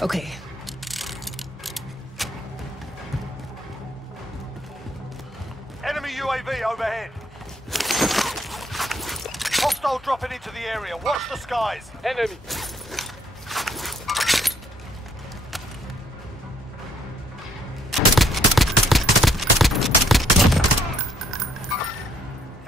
Okay. Enemy UAV overhead. Hostile dropping into the area. Watch the skies. Enemy.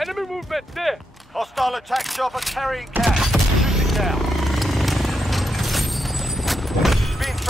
Enemy movement there. Hostile attack chopper carrying cash. Shoot it down.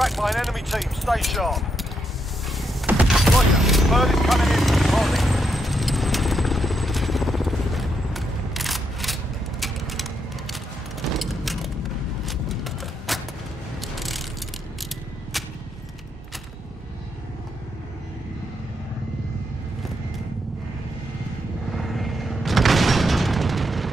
Tracked by an enemy team. Stay sharp. Roger. Bird is coming in. Holding.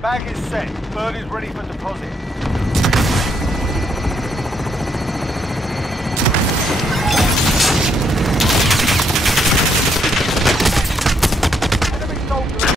Bag is set. Bird is ready for deposit.